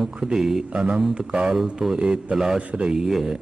ਮਨੁੱਖ ਦੀ ਅਨੰਤ ਕਾਲ ਤੋਂ ਇਹ ਤਲਾਸ਼ ਰਹੀ ਹੈ।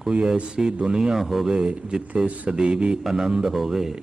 ਕੋਈ ਐਸੀ ਦੁਨੀਆ ਹੋਵੇ ਜਿੱਥੇ ਸਦੀਵੀ ਆਨੰਦ ਹੋਵੇ,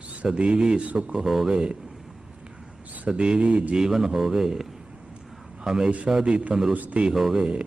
ਸਦੀਵੀ ਸੁਖ ਹੋਵੇ, ਸਦੀਵੀ ਜੀਵਨ ਹੋਵੇ, ਹਮੇਸ਼ਾ ਦੀ ਤੰਦਰੁਸਤੀ ਹੋਵੇ,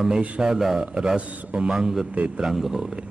ਹਮੇਸ਼ਾ ਦਾ ਰਸ ਉਮੰਗ ਤੇ ਤਰੰਗ ਹੋਵੇ।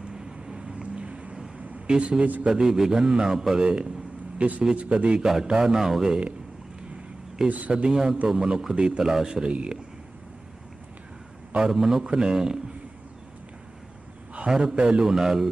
ਇਸ ਵਿੱਚ ਕਦੀ ਵਿਘਨ ਨਾ ਪਵੇ, ਇਸ ਵਿੱਚ ਕਦੀ ਘਾਟਾ ਨਾ ਹੋਵੇ ਇਹ ਸਦੀਆਂ ਤੋਂ ਮਨੁੱਖ ਦੀ ਤਲਾਸ਼ ਰਹੀ ਹੈ। ਔਰ ਮਨੁੱਖ ਨੇ ਹਰ ਪਹਿਲੂ ਨਾਲ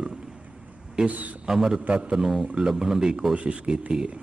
ਇਸ ਅਮਰ ਤੱਤ ਨੂੰ ਲੱਭਣ ਦੀ ਕੋਸ਼ਿਸ਼ ਕੀਤੀ ਹੈ।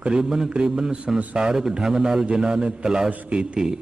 ਕਰੀਬਨ ਕਰੀਬਨ ਸੰਸਾਰਿਕ ਢੰਗ ਨਾਲ ਜਿਨ੍ਹਾਂ ਨੇ ਤਲਾਸ਼ ਕੀਤੀ,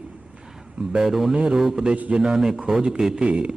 ਬੈਰੂਨੀ ਰੂਪ ਦੇ ਵਿੱਚ ਜਿਨ੍ਹਾਂ ਨੇ ਖੋਜ ਕੀਤੀ,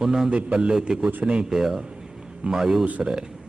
ਉਹਨਾਂ ਦੇ ਪੱਲੇ ਤੇ ਕੁਝ ਨਹੀਂ ਪਿਆ ਮਾਇੂਸ ਰਹੇ।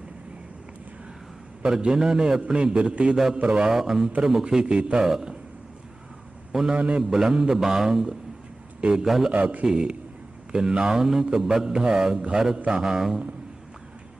ਪਰ ਜਿਨ੍ਹਾਂ ਨੇ ਆਪਣੀ ਬਿਰਤੀ ਦਾ ਪ੍ਰਵਾਹ ਅੰਤਰਮੁਖੀ ਕੀਤਾ, ਉਹਨਾਂ ਨੇ ਬੁਲੰਦ ਬਾਗ ਇਹ ਗੱਲ ਆਖੀ ਕਿ, ਨਾਨਕ ਬੱਧਾ ਘਰ ਤਹਾਂ,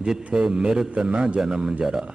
ਜਿੱਥੇ ਮਿਰਤ ਨਾ ਜਨਮ ਜਰਾ।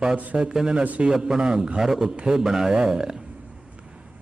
ਪਾਤਸ਼ਾਹ ਕਹਿੰਦੇ ਨੇ, ਅਸੀਂ ਆਪਣਾ ਘਰ ਉੱਥੇ ਬਣਾਇਆ ਹੈ,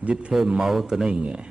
ਜਿੱਥੇ ਮੌਤ ਨਹੀਂ ਹੈ,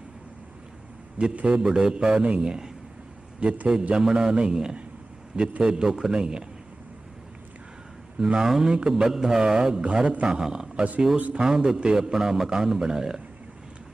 ਜਿੱਥੇ ਬੁਢੇਪਾ ਨਹੀਂ ਹੈ, ਜਿੱਥੇ ਜੰਮਣਾ ਨਹੀਂ ਹੈ, ਜਿੱਥੇ ਦੁੱਖ ਨਹੀਂ ਹੈ। ਨਾਨਕ ਬੱਧਾ ਘਰ ਤਹਾਂ, ਅਸੀਂ ਉਸ ਥਾਂ ਦੇ ਉੱਤੇ ਆਪਣਾ ਮਕਾਨ ਬਣਾਇਆ।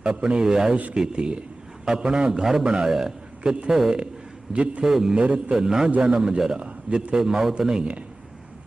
ਆਪਣੀ ਰਿਹਾਇਸ਼ ਕੀਤੀ ਹੈ ਆਪਣਾ ਘਰ ਬਣਾਇਆ। ਕਿੱਥੇ? ਜਿੱਥੇ ਮਿਰਤ ਨਾ ਜਨਮ ਜਰਾ, ਜਿੱਥੇ ਮੌਤ ਨਹੀਂ ਹੈ।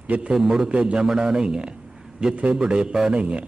ਜਿੱਥੇ ਮੁੜ ਕੇ ਜਮਣਾ ਨਹੀਂ ਹੈ, ਜਿੱਥੇ ਬੁਢੇਪਾ ਨਹੀਂ ਹੈ।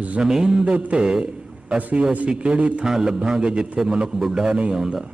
ਜ਼ਮੀਨ ਦੇ ਉੱਤੇ ਅਸੀਂ ਅਸੀਂ ਕਿਹੜੀ ਥਾਂ ਲੱਭਾਂਗੇ ਜਿੱਥੇ ਮਨੁੱਖ ਬੁੱਢਾ ਨਹੀਂ ਆਉਂਦਾ?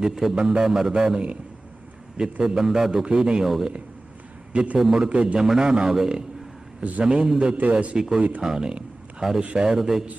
ਜਿੱਥੇ ਬੰਦਾ ਮਰਦਾ ਨਹੀਂ, ਜਿੱਥੇ ਬੰਦਾ ਦੁਖੀ ਨਹੀਂ ਹੋਵੇ। ਜਿੱਥੇ ਮੁੜ ਕੇ ਜੰਮਣਾ ਨਾ ਹੋਵੇ, ਜ਼ਮੀਨ ਦੇ ਉੱਤੇ ਐਸੀ ਕੋਈ ਥਾਂ ਨਹੀਂ। ਹਰ ਸ਼ਹਿਰ ਦੇ ਵਿੱਚ,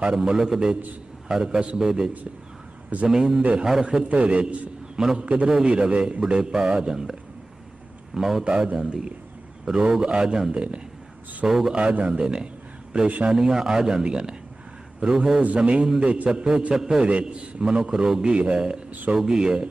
ਹਰ ਮੁਲਕ ਦੇ ਵਿੱਚ, ਹਰ ਕਸਬੇ ਦੇ ਵਿੱਚ, ਜ਼ਮੀਨ ਦੇ ਹਰ ਖਿੱਤੇ ਵਿੱਚ ਮਨੁੱਖ ਕਿਧਰੇ ਵੀ ਰਵੇ, ਬੁਢੇਪਾ ਆ ਜਾਂਦਾ ਮੌਤ ਆ ਜਾਂਦੀ ਹੈ, ਰੋਗ ਆ ਜਾਂਦੇ ਨੇ, ਸੋਗ ਆ ਜਾਂਦੇ ਨੇ, ਪਰੇਸ਼ਾਨੀਆਂ ਆ ਜਾਂਦੀਆਂ ਨੇ। ਰੂਹੇ ਜ਼ਮੀਨ ਦੇ ਚੱਪੇ ਚੱਪੇ ਵਿੱਚ ਮਨੁੱਖ ਰੋਗੀ ਹੈ, ਸੋਗੀ ਹੈ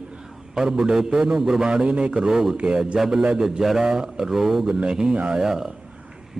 ਔਰ ਬੁਢੇਪੇ ਨੂੰ ਗੁਰਬਾਣੀ ਨੇ ਇੱਕ ਰੋਗ ਕਿਹਾ, ਜਬ ਲਗ ਜਰਾ ਰੋਗ ਨਹੀਂ ਆਇਆ,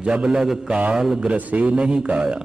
ਜਬ ਲਗ ਕਾਲ ਗ੍ਰਸੇ ਨਹੀਂ ਕਾਇਆ।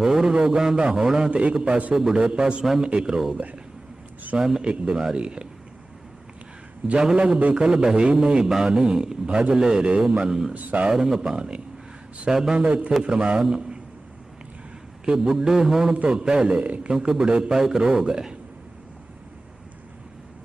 ਹੋਰ ਰੋਗਾਂ ਦਾ ਹੋਣਾ ਤੇ ਇੱਕ ਪਾਸੇ ਬੁਢੇਪਾ ਸਵੈਮ ਇੱਕ ਰੋਗ ਹੈ ਸਵੈਮ ਇੱਕ ਬਿਮਾਰੀ ਹੈ। ਜਬ ਲਗ ਬਿਕਲ ਬਹੀ ਨਹੀਂ ਬਾਣੀ, ਭਜ ਲੈ ਰੇ ਮਨ ਸਾਰੰਗ ਪਾਣੀ। ਸਾਹਿਬਾਂ ਦਾ ਇੱਥੇ ਫਰਮਾਨ ਕਿ ਬੁੱਢੇ ਹੋਣ ਤੋਂ ਪਹਿਲੇ, ਕਿਉਂਕਿ ਬੁਢੇਪਾ ਇੱਕ ਰੋਗ ਹੈ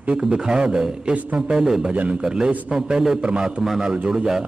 ਇੱਕ ਵਿਖਾਦ ਹੈ, ਇਸ ਤੋਂ ਪਹਿਲੇ ਭਜਨ ਕਰ ਲੈ, ਇਸ ਤੋਂ ਪਹਿਲੇ ਪ੍ਰਮਾਤਮਾ ਨਾਲ ਜੁੜ ਜਾ,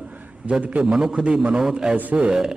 ਜਦ ਕਿ ਮਨੁੱਖ ਦੀ ਮਨੋਤ ਐਸੇ ਹੈ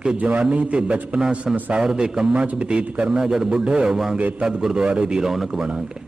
ਕਿ ਜਵਾਨੀ ਤੇ ਬਚਪਨਾ ਸੰਸਾਰ ਦੇ ਕੰਮਾਂ 'ਚ ਬਤੀਤ ਕਰਨਾ, ਜਦ ਬੁੱਢੇ ਹੋਵਾਂਗੇ, ਤਦ ਗੁਰਦੁਆਰੇ ਦੀ ਰੌਣਕ ਬਣਾਂਗੇ,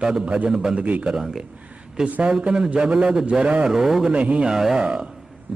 ਤਦ ਭਜਨ ਬੰਦਗੀ ਕਰਾਂਗੇ। ਤੇ ਸਾਹਿਬ ਕਹਿੰਦੇ ਜਬ ਲਗ ਜਰਾ ਰੋਗ ਨਹੀਂ ਆਇਆ,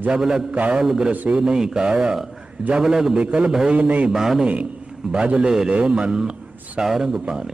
ਜਬ ਲਗ ਕਾਲ ਗ੍ਰਸੇ ਨਹੀਂ ਕਾਇਆ, ਜਬ ਲਗ ਬਿਕਲ ਭਈ ਨਹੀਂ ਬਾਣੀ ਭਜਲੇ ਰੇ ਮਨ ਸਾਰੰਗ ਪਾਣੇ।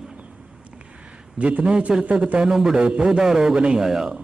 ਜਿਤਨੇ ਚਿਰ ਤੱਕ ਤੈਨੂੰ ਬੁਢੇਪੇ ਦਾ ਰੋਗ ਨਹੀਂ ਆਇਆ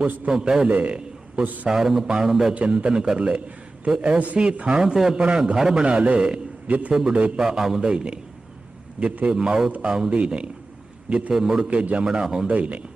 ਉਸ ਤੋਂ ਪਹਿਲੇ ਉਸ ਸਾਰੰਗ ਪਾਣ ਦਾ ਚਿੰਤਨ ਕਰ ਲੈ ਤੇ ਐਸੀ ਥਾਂ ਤੇ ਆਪਣਾ ਘਰ ਬਣਾ ਲੈ ਜਿੱਥੇ ਬੁਢੇਪਾ ਆਉਂਦਾ ਹੀ ਨਹੀਂ ਜਿੱਥੇ ਮੌਤ ਆਉਂਦੀ ਨਹੀਂ ਜਿੱਥੇ ਮੁੜ ਕੇ ਜੰਮਣਾ ਹੁੰਦਾ ਹੀ ਨਹੀਂ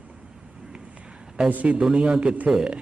ਐਸੀ ਦੁਨੀਆ ਕਿੱਥੇ ਹੈ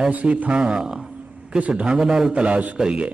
ਐਸੀ ਥਾਂ ਕਿਸ ਢੰਗ ਨਾਲ ਤਲਾਸ਼ ਕਰੀਏ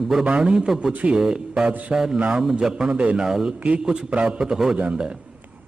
ਗੁਰਬਾਣੀ ਤੋਂ ਪੁੱਛੀਏ, ਪਾਤਸ਼ਾਹ ਨਾਮ ਜਪਣ ਦੇ ਨਾਲ ਕੀ ਕੁਝ ਪ੍ਰਾਪਤ ਹੋ ਜਾਂਦਾ ਹੈ?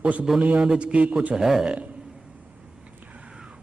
ਉਸ ਦੁਨੀਆ ਵਿੱਚ ਕੀ ਕੁਝ ਹੈ?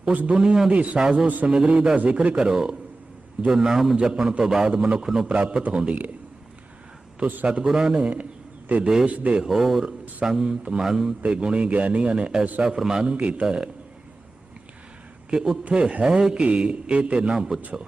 ਉਸ ਦੁਨੀਆ ਦੀ ਸਾਜ਼ੋ ਸਮਗਰੀ ਦਾ ਜ਼ਿਕਰ ਕਰੋ, ਜੋ ਨਾਮ ਜਪਣ ਤੋਂ ਬਾਅਦ ਮਨੁੱਖ ਨੂੰ ਪ੍ਰਾਪਤ ਹੁੰਦੀ ਹੈ ਤੋ ਸਤਿਗੁਰਾਂ ਨੇ ਤੇ ਦੇਸ਼ ਦੇ ਹੋਰ ਸੰਤ ਮਨ ਤੇ ਗੁਣੀ ਗਿਆਨੀਆਂ ਨੇ ਐਸਾ ਫਰਮਾਨ ਕੀਤਾ ਹੈ ਕਿ ਉੱਥੇ ਹੈ ਕਿ, ਇਹ ਤੇ ਨਾ ਪੁੱਛੋ।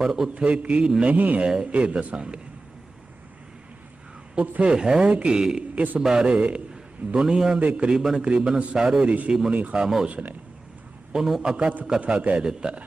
ਪਰ ਉੱਥੇ ਕੀ ਨਹੀਂ ਹੈ ਇਹ ਦੱਸਾਂਗੇ। ਉੱਥੇ ਹੈ ਕਿ ਇਸ ਬਾਰੇ ਦੁਨੀਆ ਦੇ ਕਰੀਬਨ ਕਰੀਬਨ ਸਾਰੇ ઋષਿ ਮੁਨੀ ਖਾਮੋਸ਼ ਨੇ। ਉਹਨੂੰ ਅਕਥ ਕਥਾ ਕਹਿ ਦਿੱਤਾ ਹੈ।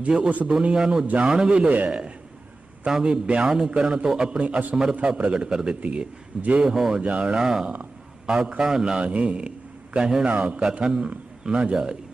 ਜੇ ਉਸ ਦੁਨੀਆ ਨੂੰ ਜਾਣ ਵੀ ਲਿਆ ਤਾਂ ਵੀ ਬਿਆਨ ਕਰਨ ਤੋਂ ਆਪਣੀ ਅਸਮਰਥਾ ਪ੍ਰਗਟ ਕਰ ਦਿੱਤੀ ਏ। ਜੇ ਹੋ ਜਾਣਾ, ਆਖਾ ਨਾਹੀ, ਕਹਿਣਾ ਕਥਨ ਨਾ ਜਾਏ।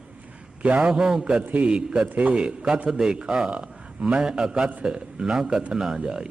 ਕਿਆ ਹੋ ਕਥੀ ਕਥੇ ਕਥ ਦੇਖਾ, ਮੈਂ ਅਕਥ ਨਾ ਕਥ ਨਾ ਜਾਈ।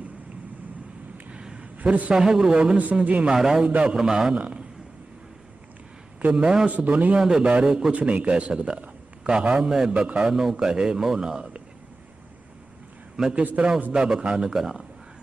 ਫਿਰ ਸਾਹਿਬ ਗੁਰੂ ਗੋਬਿੰਦ ਸਿੰਘ ਜੀ ਮਹਾਰਾਜ ਦਾ ਫਰਮਾਨ ਕਿ ਮੈਂ ਉਸ ਦੁਨੀਆ ਦੇ ਬਾਰੇ ਕੁਝ ਨਹੀਂ ਕਹਿ ਸਕਦਾ। ਕਹਾ ਮੈਂ ਬਖਾਨੋ ਕਹੇ ਮੋਹ ਨਾ ਆਵੇ। ਮੈਂ ਕਿਸ ਤਰ੍ਹਾਂ ਉਸ ਦਾ ਬਖਾਨ ਕਰਾਂ?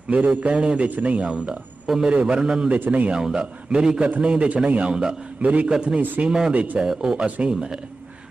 ਮੇਰੇ ਕਹਿਣੇ ਵਿੱਚ ਨਹੀਂ ਆਉਂਦਾ। ਉਹ ਮੇਰੇ ਵਰਣਨ ਵਿੱਚ ਨਹੀਂ ਆਉਂਦਾ। ਮੇਰੀ ਕਥਨੀ ਵਿੱਚ ਨਹੀਂ ਆਉਂਦਾ। ਮੇਰੀ ਕਥਨੀ ਸੀਮਾ ਵਿੱਚ ਹੈ, ਉਹ ਅਸੀਮ ਹੈ।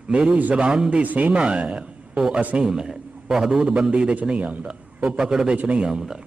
ਮੇਰੀ ਜ਼ਬਾਨ ਦੀ ਸੀਮਾ ਹੈ, ਉਹ ਅਸੀਮ ਹੈ। ਉਹ ਹਦੂਦ ਬੰਦੀ ਦੇ ਵਿੱਚ ਨਹੀਂ ਆਉਂਦਾ, ਉਹ ਪਕੜ ਚ ਨਹੀਂ ਆਉਂਦਾ।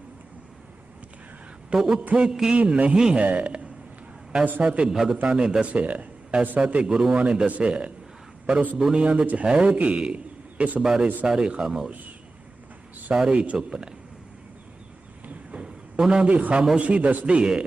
ਤੋ ਉੱਥੇ ਕੀ ਨਹੀਂ ਹੈ, ਐਸਾ ਤੇ ਭਗਤਾਂ ਨੇ ਦੱਸਿਆ, ਐਸਾ ਤੇ ਗੁਰੂਆਂ ਨੇ ਦੱਸਿਆ, ਪਰ ਉਸ ਦੁਨੀਆ ਵਿੱਚ ਹੈ ਕਿ, ਇਸ ਬਾਰੇ ਸਾਰੇ ਖਾਮੋਸ਼, ਸਾਰੇ ਚੁੱਪ ਨੇ। ਉਹਨਾਂ ਦੀ ਖਾਮੋਸ਼ੀ ਦੱਸਦੀ ਹੈ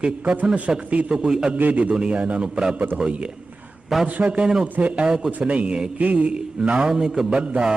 ਕਿ ਕਥਨ ਸ਼ਕਤੀ ਤੋਂ ਕੋਈ ਅੱਗੇ ਦੀ ਦੁਨੀਆ ਇਹਨਾਂ ਨੂੰ ਪ੍ਰਾਪਤ ਹੋਈ ਹੈ। ਪਾਤਸ਼ਾਹ ਕਹਿੰਦੇ ਨੇ ਉੱਥੇ ਐ ਕੁਛ ਨਹੀਂ ਹੈ ਕਿ ਨਾਨਕ ਬੱਧਾ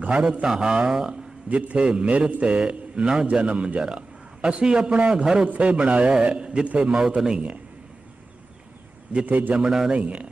ਘਰ ਤਹਾ ਜਿੱਥੇ ਮਿਰਤ ਨਾ ਜਨਮ ਜਰਾ। ਅਸੀਂ ਆਪਣਾ ਘਰ ਉੱਥੇ ਬਣਾਇਆ ਹੈ ਜਿੱਥੇ ਮੌਤ ਨਹੀਂ ਹੈ, ਜਿੱਥੇ ਜੰਮਣਾ ਨਹੀਂ ਹੈ,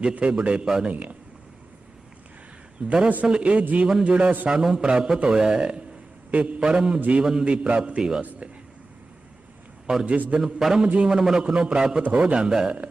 ਜਿੱਥੇ ਬੁਢੇਪਾ ਨਹੀਂ ਹੈ। ਦਰਅਸਲ ਇਹ ਜੀਵਨ ਜਿਹੜਾ ਸਾਨੂੰ ਪ੍ਰਾਪਤ ਹੋਇਆ ਹੈ, ਇਹ ਪਰਮ ਜੀਵਨ ਦੀ ਪ੍ਰਾਪਤੀ ਵਾਸਤੇ। ਔਰ ਜਿਸ ਦਿਨ ਪਰਮ ਜੀਵਨ ਮਨੁੱਖ ਨੂੰ ਪ੍ਰਾਪਤ ਹੋ ਜਾਂਦਾ ਹੈ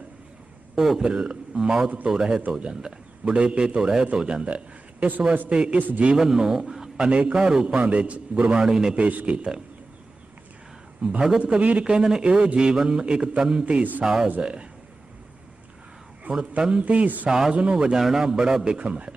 ਉਹ ਫਿਰ ਮੌਤ ਤੋਂ ਰਹਿਤ ਹੋ ਜਾਂਦਾ ਹੈ, ਬੁਢੇਪੇ ਤੋਂ ਰਹਿਤ ਹੋ ਜਾਂਦਾ ਹੈ। ਇਸ ਵਾਸਤੇ ਇਸ ਜੀਵਨ ਨੂੰ ਅਨੇਕਾਂ ਰੂਪਾਂ ਵਿੱਚ ਗੁਰਬਾਣੀ ਨੇ ਪੇਸ਼ ਕੀਤਾ ਭਗਤ ਕਬੀਰ ਕਹਿੰਦੇ ਨੇ, ਇਹ ਜੀਵਨ ਇੱਕ ਤੰਤੀ ਸਾਜ਼ ਹੈ। ਹੁਣ ਤੰਤੀ ਸਾਜ਼ ਨੂੰ ਵਜਾਉਣਾ ਬੜਾ ਬਿਖਮ ਹੈ।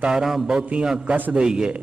ਤਾਰਾਂ ਬਹੁਤੀਆਂ ਕੱਸ ਦਈਏ,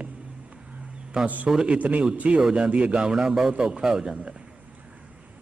ਤਾਂ ਸੁਰ ਇਤਨੀ ਉੱਚੀ ਹੋ ਜਾਂਦੀ ਹੈ ਗਾਵਣਾ ਬਹੁਤ ਔਖਾ ਹੋ ਜਾਂਦਾ ਹੈ।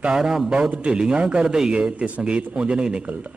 ਤਾਰਾਂ ਬਹੁਤ ਢਿੱਲੀਆਂ ਕਰ ਦਈਏ ਤੇ ਸੰਗੀਤ ਉਂਝ ਨਹੀਂ ਨਿਕਲਦਾ।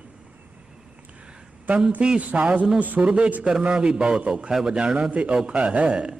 ਤੰਤੀ ਸਾਜ਼ ਨੂੰ ਸੁਰ ਦੇ ਵਿੱਚ ਕਰਨਾ ਵੀ ਬਹੁਤ ਔਖਾ ਹੈ, ਵਜਾਉਣਾ ਤੇ ਔਖਾ ਹੈ,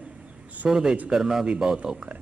ਸੁਰ ਦੇ ਵਿੱਚ ਕਰਨਾ ਵੀ ਬਹੁਤ ਔਖਾ ਹੈ,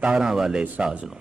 ਤਾਰਾਂ ਵਾਲੇ ਸਾਜ਼ ਨੂੰ।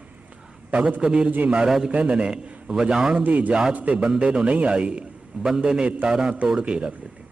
ਭਗਤ ਕਬੀਰ ਜੀ ਮਹਾਰਾਜ ਕਹਿੰਦੇ ਨੇ ਵਜਾਣ ਦੀ ਜਾਂਚ ਤੇ ਬੰਦੇ ਨੂੰ ਨਹੀਂ ਆਈ, ਬੰਦੇ ਨੇ ਤਾਰਾਂ ਤੋੜ ਕੇ ਰੱਖ ਦਿੱਤੀ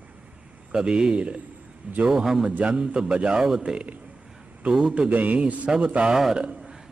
ਕਬੀਰ, ਜੋ ਹਮ ਜੰਤ ਬਜਾਵਤੇ, ਟੂਟ ਗਈ ਸਭ ਤਾਰ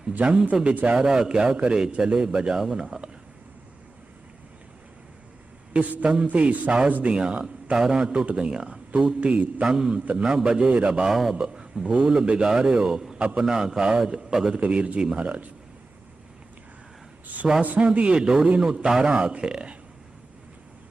ਜੰਤ ਵਿਚਾਰਾ ਕਿਆ ਕਰੇ ਚਲੇ ਬਜਾਵਨਹਾਰ ਇਸ ਤੰਤੀ ਸਾਜ਼ ਦੀਆਂ ਤਾਰਾਂ ਟੁੱਟ ਗਈਆਂ। ਟੂਟੀ ਤੰਤ ਨਾ ਬਜੇ ਰਬਾਬ, ਭੂਲ ਬਿਗਾਰਿਓ ਆਪਣਾ ਕਾਜ ਭਗਤ ਕਬੀਰ ਜੀ ਮਹਾਰਾਜ। ਸਵਾਸਾਂ ਦੀ ਇਹ ਡੋਰੀ ਨੂੰ ਤਾਰਾਂ ਆਖਿਆ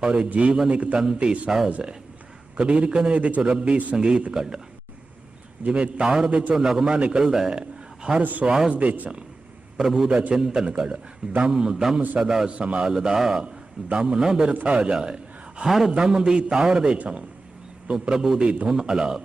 ਔਰ ਇਹ ਜੀਵਨ ਇੱਕ ਤੰਤੀ ਸਾਜ਼ ਹੈ ਕਬੀਰ ਕਹਿੰਦੇ ਇਹਦੇ ਚੋਂ ਰੱਬੀ ਸੰਗੀਤ ਕੱਢ। ਜਿਵੇਂ ਤਾਰ ਦੇ ਚੋਂ ਨਗਮਾ ਨਿਕਲਦਾ ਹੈ ਹਰ ਸਵਾਸ ਦੇ ਚ। ਪ੍ਰਭੂ ਦਾ ਚਿੰਤਨ ਕੱਢ ਦਮ ਦਮ ਸਦਾ ਸੰਭਾਲਦਾ। ਦਮ ਨਾ ਬਿਰਥਾ ਜਾਏ। ਹਰ ਦਮ ਦੀ ਤਾਰ ਦੇ ਚੋਂ। ਤੂੰ ਪ੍ਰਭੂ ਦੀ ਧੁਨ ਅਲਾਪ।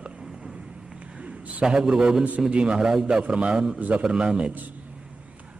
ਸਾਹਿਬ ਗੁਰੂ ਗੋਬਿੰਦ ਸਿੰਘ ਜੀ ਮਹਾਰਾਜ ਦਾ ਫਰਮਾਨ ਜ਼ਫਰਨਾਮੇ ਚ।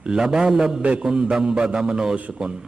ਲਬਾ ਲੱਭੇ ਕੁਨ, ਦਮ ਬਦਮ ਨੋਸ਼ ਕੁਨ।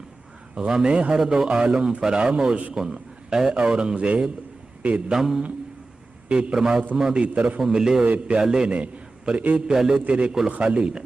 ਗਮੇ ਹਰ ਦੋ ਆਲਮ ਫਰਾਮੋਸ਼ ਕੁਨ। ਐ ਔਰੰਗਜ਼ੇਬ, ਇਹ ਦਮ, ਇਹ ਪ੍ਰਮਾਤਮਾ ਦੀ ਤਰਫੋਂ ਮਿਲੇ ਹੋਏ ਪਿਆਲੇ ਨੇ ਪਰ ਇਹ ਪਿਆਲੇ ਤੇਰੇ ਕੋਲ ਖਾਲੀ ਨੇ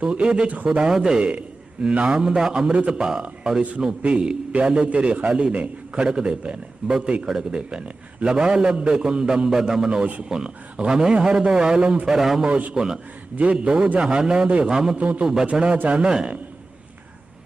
ਤੂੰ ਇਹਦੇ ਚ ਖੁਦਾ ਦੇ ਨਾਮ ਦਾ ਅੰਮ੍ਰਿਤ ਪਾ ਔਰ ਇਸ ਨੂੰ ਪੀ, ਪਿਆਲੇ ਤੇਰੇ ਖਾਲੀ ਨੇ, ਖੜਕਦੇ ਪਏ ਨੇ, ਬਹੁਤੇ ਹੀ ਖੜਕਦੇ ਪਏ ਨੇ। ਲਬਾ ਲੱਭੇ ਬੇਕੁਨ ਦਮ ਬਦਮ ਨੋਸ਼ ਕੁਨ, ਗਮੇ ਹਰ ਦੋ ਆਲਮ ਫਰਾਮੋਸ਼ ਕੁਨ। ਜੇ ਦੋ ਜਹਾਨਾਂ ਦੇ ਗਮ ਤੋਂ ਤੂੰ ਬਚਣਾ ਚਾਹਨਾ ਹੈ,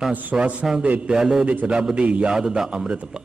ਤਾਂ ਸਵਾਸਾਂ ਦੇ ਪਿਆਲੇ ਵਿੱਚ ਰੱਬ ਦੀ ਯਾਦ ਦਾ ਅੰਮ੍ਰਿਤ ਪਾ।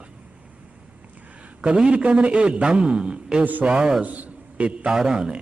ਕਬੀਰ ਕਹਿੰਦੇ ਨੇ, ਇਹ ਦਮ, ਇਹ ਸਵਾਸ, ਇਹ ਤਾਰਾਂ ਨੇ।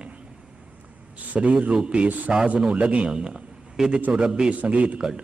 ਸਰੀਰ ਰੂਪੀ ਸਾਜ਼ ਨੂੰ ਲੱਗੀਆਂ ਹੋਈਆਂ। ਇਹਦੇ ਚੋਂ ਰੱਬੀ ਸੰਗੀਤ ਕੱਢ।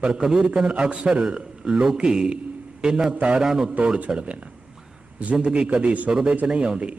ਪਰ ਕਬੀਰ ਕਹਿੰਦੇ ਅਕਸਰ ਲੋਕੀ ਇਹਨਾਂ ਤਾਰਾਂ ਨੂੰ ਤੋੜ ਛੱਡਦੇ ਨੇ। ਜ਼ਿੰਦਗੀ ਕਦੀ ਸੁਰ ਦੇ ਚ ਨਹੀਂ ਆਉਂਦੀ।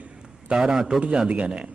ਤਾਰਾਂ ਟੁੱਟ ਜਾਂਦੀਆਂ ਨੇ।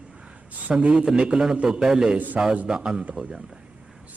ਸੰਗੀਤ ਨਿਕਲਣ ਤੋਂ ਪਹਿਲੇ ਸਾਜ਼ ਦਾ ਅੰਤ ਹੋ ਜਾਂਦਾ ਹੈ।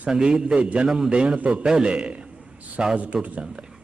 ਸੰਗੀਤ ਦੇ ਜਨਮ ਦੇਣ ਤੋਂ ਪਹਿਲੇ ਸਾਜ਼ ਟੁੱਟ ਜਾਂਦਾ ਹੈ।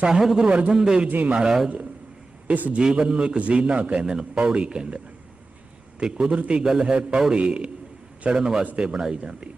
ਸਾਹਿਬ ਗੁਰੂ ਅਰਜਨ ਦੇਵ ਜੀ ਮਹਾਰਾਜ ਇਸ ਜੀਵਨ ਨੂੰ ਇੱਕ ਜ਼ੀਨਾ ਕਹਿੰਦੇ ਨੇ, ਪੌੜੀ ਕਹਿੰਦੇ ਨੇ। ਤੇ ਕੁਦਰਤੀ ਗੱਲ ਹੈ ਪੌੜੀ ਚੜਨ ਵਾਸਤੇ ਬਣਾਈ ਜਾਂਦੀ,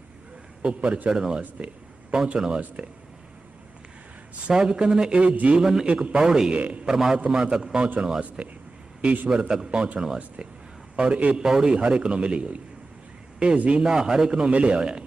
ਉੱਪਰ ਚੜਨ ਵਾਸਤੇ, ਪਹੁੰਚਣ ਵਾਸਤੇ। ਸਾਹਿਬ ਕਹਿੰਦੇ ਨੇ ਇਹ ਜੀਵਨ ਇੱਕ ਪੌੜੀ ਹੈ, ਪਰਮਾਤਮਾ ਤੱਕ ਪਹੁੰਚਣ ਵਾਸਤੇ, ਈਸ਼ਵਰ ਤੱਕ ਪਹੁੰਚਣ ਵਾਸਤੇ, ਔਰ ਇਹ ਪੌੜੀ ਹਰ ਇੱਕ ਨੂੰ ਮਿਲੀ ਹੋਈ। ਇਹ ਜ਼ੀਨਾ ਹਰ ਇੱਕ ਨੂੰ ਮਿਲਿਆ ਹੋਇਆ ਹੈ।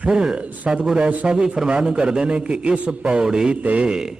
ਫਿਰ ਸਤਿਗੁਰ ਐਸਾ ਵੀ ਫਰਮਾਨ ਕਰਦੇ ਨੇ ਕਿ ਇਸ ਪੌੜੀ ਤੇ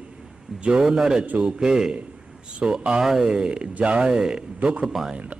ਜੋ ਨਰ ਚੂਕੇ, ਸੋ ਆਏ ਜਾਏ ਦੁੱਖ ਪਾਏਂਦਾ।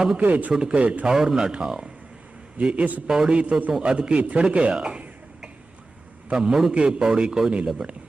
ਅਬ ਕੇ ਛੁਟਕੇ ਠੌਰ ਨਾ ਠਾਓ। ਜੇ ਇਸ ਪੌੜੀ ਤੋਂ ਤੂੰ ਅਦਕੀ ਥਿੜਕਿਆ, ਤਾਂ ਮੁੜ ਕੇ ਪੌੜੀ ਕੋਈ ਨਹੀਂ ਲੱਭਣੀ।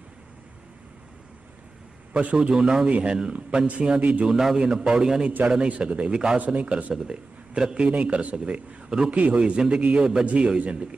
ਪਸ਼ੂ ਜੂਨਾ ਵੀ ਹਨ, ਪੰਛੀਆਂ ਦੀ ਜੂਨਾ ਵੀ ਹਨ, ਪੌੜੀਆਂ ਨਹੀਂ ਚੜ ਨਹੀਂ ਸਕਦੇ, ਵਿਕਾਸ ਨਹੀਂ ਕਰ ਸਕਦੇ, ਤਰੱਕੀ ਨਹੀਂ ਕਰ ਸਕਦੇ, ਰੁਕੀ ਹੋਈ ਜ਼ਿੰਦਗੀ ਹੈ ਬੱਝੀ ਹੋਈ ਜ਼ਿੰਦਗੀ।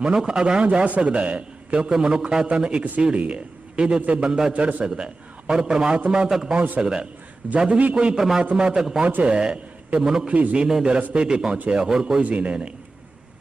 ਮਨੁੱਖ ਅਗਾਹ ਜਾ ਸਕਦਾ ਹੈ, ਕਿਉਂਕਿ ਮਨੁੱਖਾ ਤਨ ਇੱਕ ਸੀੜੀ ਹੈ, ਇਹਦੇ ਉੱਤੇ ਬੰਦਾ ਚੜ ਸਕਦਾ ਹੈ। ਔਰ ਪ੍ਰਮਾਤਮਾ ਤੱਕ ਪਹੁੰਚ ਸਕਦਾ ਹੈ। ਜਦ ਵੀ ਕੋਈ ਪ੍ਰਮਾਤਮਾ ਤੱਕ ਪਹੁੰਚਿਆ ਹੈ, ਇਹ ਮਨੁੱਖੀ ਜ਼ੀਨੇ ਦੇ ਰਸਤੇ ਤੇ ਪਹੁੰਚਿਆ ਹੋਰ ਕੋਈ ਜ਼ੀਨੇ ਨਹੀਂ,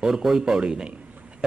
ਹੋਰ ਕੋਈ ਪੌੜੀ ਨਹੀਂ।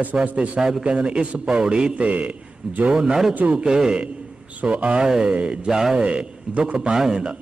ਇਸ ਵਾਸਤੇ ਸਾਹਿਬ ਕਹਿੰਦੇ ਨੇ, ਇਸ ਪੌੜੀ ਤੇ ਜੋ ਨਰ ਚੂਕੇ, ਸੋ ਆਏ ਜਾਏ, ਦੁੱਖ ਪਾਏਂਦਾ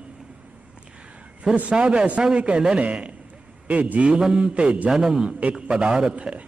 ਫਿਰ ਸਾਹਿਬ ਐਸਾ ਵੀ ਕਹਿੰਦੇ ਨੇ, ਇਹ ਜੀਵਨ ਤੇ ਜਨਮ ਇੱਕ ਪਦਾਰਥ ਹੈ।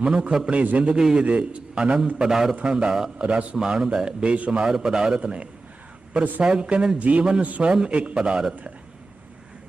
ਮਨੁੱਖ ਆਪਣੀ ਜ਼ਿੰਦਗੀ ਦੇ ਵਿੱਚ ਅਨੰਤ ਪਦਾਰਥਾਂ ਦਾ ਰਸ ਮਾਣਦਾ ਹੈ, ਬੇਸ਼ੁਮਾਰ ਪਦਾਰਥ ਨੇ। ਪਰ ਸਾਹਿਬ ਕਹਿੰਦੇ ਨੇ, ਜੀਵਨ ਸਵੈਮ ਇੱਕ ਪਦਾਰਥ ਹੈ।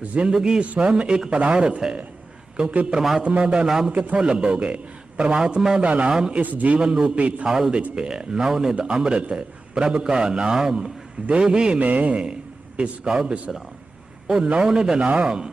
ਜ਼ਿੰਦਗੀ ਸਵੈਮ ਇੱਕ ਪਦਾਰਥ ਹੈ, ਕਿਉਂਕਿ ਪ੍ਰਮਾਤਮਾ ਦਾ ਨਾਮ ਕਿੱਥੋਂ ਲੱਭੋਗੇ? ਪ੍ਰਮਾਤਮਾ ਦਾ ਨਾਮ ਇਸ ਜੀਵਨ ਰੂਪੀ ਥਾਲ ਵਿੱਚ ਪਿਆ ਹੈ। ਨਵਨਿਦ ਅੰਮ੍ਰਿਤ ਹੈ ਪ੍ਰਭ ਕਾ ਨਾਮ, ਦੇਹੀ ਮੈਂ ਇਸ ਕਾ ਬਿਸਰਾਮ। ਉਹ ਨਵਨਿਦ ਨਾਮ,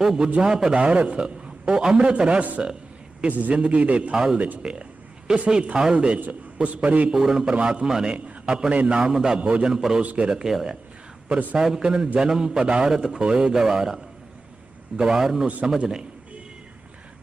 ਉਹ ਗੁੱਝਾ ਪਦਾਰਥ, ਉਹ ਅੰਮ੍ਰਿਤ ਰਸ ਇਸ ਜ਼ਿੰਦਗੀ ਦੇ ਥਾਲ ਵਿੱਚ ਪਿਆ ਹੈ। ਇਸੇ ਹੀ ਥਾਲ ਦੇ ਵਿੱਚ ਉਸ ਪਰਿਪੂਰਨ ਪ੍ਰਮਾਤਮਾ ਨੇ ਆਪਣੇ ਨਾਮ ਦਾ ਭੋਜਨ ਪਰੋਸ ਕੇ ਰੱਖਿਆ ਹੋਇਆ ਪਰ ਸਾਹਿਬ ਕਹਿੰਦੇ ਜਨਮ ਪਦਾਰਥ ਖੋਏ ਗਵਾਰਾ। ਗਵਾਰ ਨੂੰ ਸਮਝ ਨਹੀਂ।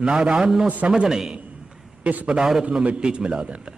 ਨਾਦਾਨ ਨੂੰ ਸਮਝ ਨਹੀਂ। ਇਸ ਪਦਾਰਥ ਨੂੰ ਮਿੱਟੀ 'ਚ ਮਿਲਾ ਦਿੰਦਾ ਹੈ।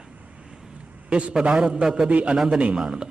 ਇਸ ਪਦਾਰਥ ਦਾ ਕਦੀ ਆਨੰਦ ਨਹੀਂ ਮਾਣਦਾ।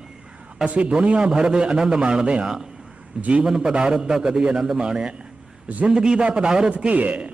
ਅਸੀਂ ਦੁਨੀਆ ਭਰ ਦੇ ਆਨੰਦ ਮਾਣਦੇ ਹਾਂ। ਜੀਵਨ ਪਦਾਰਥ ਦਾ ਕਦੀ ਆਨੰਦ ਮਾਣਿਆ ਜ਼ਿੰਦਗੀ ਦਾ ਪਦਾਰਥ ਕੀ ਹੈ?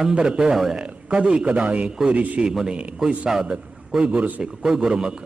ਅੰਦਰ ਪਿਆ ਹੋਇਆ ਹੈ। ਕਦੀ ਕਦਾਈ ਕੋਈ ਰਿਸ਼ੀ, ਮੁਨੀ, ਕੋਈ ਸਾਧਕ, ਕੋਈ ਗੁਰਸਿੱਖ, ਕੋਈ ਗੁਰਮੁਖ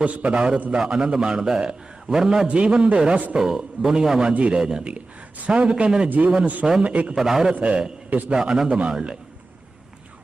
ਉਸ ਪਦਾਰਥ ਦਾ ਆਨੰਦ ਮਾਣਦਾ ਹੈ, ਵਰਨਾ ਜੀਵਨ ਦੇ ਰਸ ਤੋਂ ਦੁਨੀਆ ਵਾਂਝੀ ਰਹਿ ਜਾਂਦੀ ਹੈ। ਸਾਹਿਬ ਕਹਿੰਦੇ ਨੇ, ਜੀਵਨ ਸਵੈਮ ਇੱਕ ਪਦਾਰਥ ਹੈ, ਇਸ ਦਾ ਆਨੰਦ ਮਾਣ ਲੈ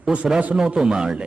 ਉਸ ਰਸ ਨੂੰ ਤੂੰ ਮਾਣ ਲੈ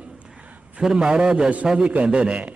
ਫਿਰ ਮਹਾਰਾਜ ਐਸਾ ਵੀ ਕਹਿੰਦੇ ਨੇ,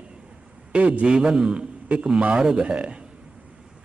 ਇਹ ਜੀਵਨ ਇੱਕ ਮਾਰਗ ਹੈ,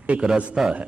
ਇੱਕ ਰਸਤਾ ਹੈ।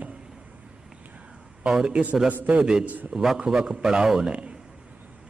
ਔਰ ਇਸ ਰਸਤੇ ਵਿੱਚ ਵੱਖ-ਵੱਖ ਪੜਾਅ ਨੇ।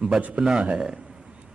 ਬਚਪਨਾ ਹੈ,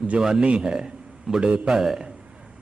ਜਵਾਨੀ ਹੈ, ਬੁਢੇਪਾ ਹੈ।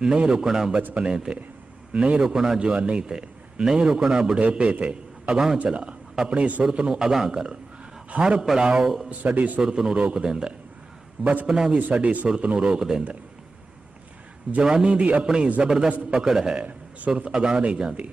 ਨਹੀਂ ਰੁਕਣਾ ਬਚਪਨੇ ਤੇ, ਨਹੀਂ ਰੁਕਣਾ ਜਵਾਨੀ ਤੇ, ਨਹੀਂ ਰੁਕਣਾ ਬੁਢੇਪੇ ਤੇ। ਅਗਾਹ ਚਲਾ, ਆਪਣੀ ਸੁਰਤ ਨੂੰ ਅਗਾਹ ਕਰ। ਹਰ ਪੜਾਅ ਸਾਡੀ ਸੁਰਤ ਨੂੰ ਰੋਕ ਦਿੰਦਾ ਹੈ। ਬਚਪਨਾ ਵੀ ਸਾਡੀ ਸੁਰਤ ਨੂੰ ਰੋਕ ਦਿੰਦਾ ਹੈ। ਜਵਾਨੀ ਦੀ ਆਪਣੀ ਜ਼ਬਰਦਸਤ ਪਕੜ ਹੈ, ਸੁਰਤ ਅਗਾਹ ਨਹੀਂ ਜਾਂਦੀ।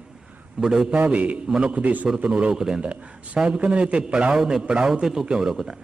ਬੁਢੇਪਾ ਵੀ ਮਨੁੱਖ ਦੀ ਸੁਰਤ ਨੂੰ ਰੋਕ ਦਿੰਦਾ ਹੈ। ਸਾਹਿਬ ਕਹਿੰਦੇ ਨੇ, ਤੇ ਪੜਾਓ ਨੇ ਪੜਾਓ ਤੇ ਤੂੰ ਕਿਉਂ ਰੁਕਦਾ ਹੈ?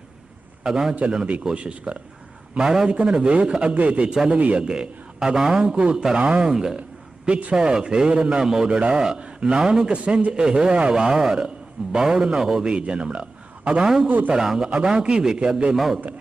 ਅਗਾਹ ਚੱਲਣ ਦੀ ਕੋਸ਼ਿਸ਼ ਕਰ। ਮਹਾਰਾਜ ਕਹਿੰਦੇ ਵੇਖ ਅੱਗੇ ਤੇ ਚੱਲ ਵੀ ਅੱਗੇ। ਅਗਾਹ ਕੋ ਤਰਾਂਗ, ਪਿੱਛਾ ਫੇਰ ਨਾ ਮੋੜੜਾ। ਨਾਨਕ ਸਿੰਜ ਇਹ ਆਵਾਰ, ਬੌੜ ਨਾ ਹੋਵੇ ਜਨਮੜਾ। ਅਗਾਹ ਕੋ ਤਰਾਂਗ, ਅਗਾਹ ਕੀ ਵੇਖੇ? ਅੱਗੇ ਮੌਤ ਹੈ।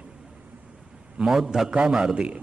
ਮੌਤ ਧੱਕਾ ਮਾਰਦੀ ਹੈ।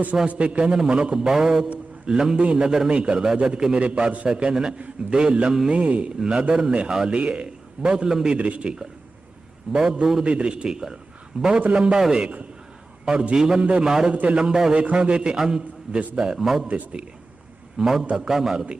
ਇਸ ਵਾਸਤੇ ਕਹਿੰਦੇ ਨੇ, ਮਨੁੱਖ ਬਹੁਤ ਲੰਬੀ ਨਜ਼ਰ ਨਹੀਂ ਕਰਦਾ, ਜਦ ਕਿ ਮੇਰੇ ਪਾਤਸ਼ਾਹ ਕਹਿੰਦੇ ਨੇ, ਦੇ ਲੰਮੀ ਨਜ਼ਰ ਨਿਹਾਲੀਏ ਬਹੁਤ ਲੰਬੀ ਦ੍ਰਿਸ਼ਟੀ ਕਰ। ਬਹੁਤ ਦੂਰ ਦੀ ਦ੍ਰਿਸ਼ਟੀ ਕਰ। ਬਹੁਤ ਲੰਬਾ ਵੇਖ। ਔਰ ਜੀਵਨ ਦੇ ਮਾਰਗ ਤੇ ਲੰਬਾ ਵੇਖਾਂਗੇ ਤੇ ਅੰਤ ਦਿਸਦਾ ਹੈ, ਮੌਤ ਦਿਸਦੀ ਹੈ। ਮੌਤ ਧੱਕਾ ਮਾਰਦੀ।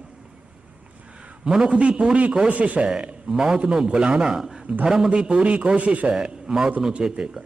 ਮਨੁੱਖ ਦੀ ਪੂਰੀ ਕੋਸ਼ਿਸ਼ ਹੈ ਮੌਤ ਨੂੰ ਭੁਲਾਣਾ। ਧਰਮ ਦੀ ਪੂਰੀ ਕੋਸ਼ਿਸ਼ ਹੈ ਮੌਤ ਨੂੰ ਚੇਤੇ ਕਰ।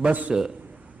ਬਸ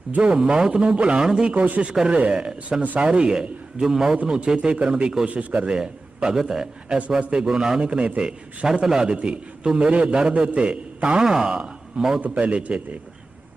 ਜੋ ਮੌਤ ਨੂੰ ਭੁਲਾਉਣ ਦੀ ਕੋਸ਼ਿਸ਼ ਕਰ ਰਿਹਾ ਹੈ, ਸੰਸਾਰੀ ਹੈ, ਜੋ ਮੌਤ ਨੂੰ ਚੇਤੇ ਕਰਨ ਦੀ ਕੋਸ਼ਿਸ਼ ਕਰ ਰਿਹਾ ਹੈ ਭਗਤ ਹੈ। ਇਸ ਵਾਸਤੇ ਗੁਰੂ ਨਾਨਕ ਨੇ ਤੇ ਸ਼ਰਤ ਲਾ ਦਿੱਤੀ, ਤੂੰ ਮੇਰੇ ਦਰ ਦੇ ਤੇ ਤਾਂ ਮੌਤ ਪਹਿਲੇ ਚੇਤੇ ਕਰ,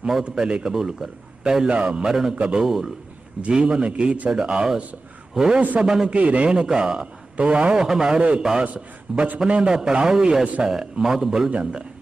ਮੌਤ ਪਹਿਲੇ ਕਬੂਲ ਕਰ। ਪਹਿਲਾ ਮਰਨ ਕਬੂਲ, ਜੀਵਨ ਕੀ ਛੜ ਆਸ, ਹੋ ਸਬਨ ਕੀ ਰੇਣ ਕਾ, ਤੋ ਆਓ ਹਮਾਰੇ ਪਾਸ। ਬਚਪਨੇ ਦਾ ਪੜਾਅ ਵੀ ਐਸਾ ਹੈ, ਮੌਤ ਭੁੱਲ ਜਾਂਦਾ ਹੈ।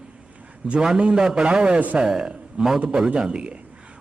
ਜਵਾਨੀ ਦਾ ਪੜਾਅ ਐਸਾ ਹੈ, ਮੌਤ ਭੁੱਲ ਜਾਂਦੀ ਹੈ।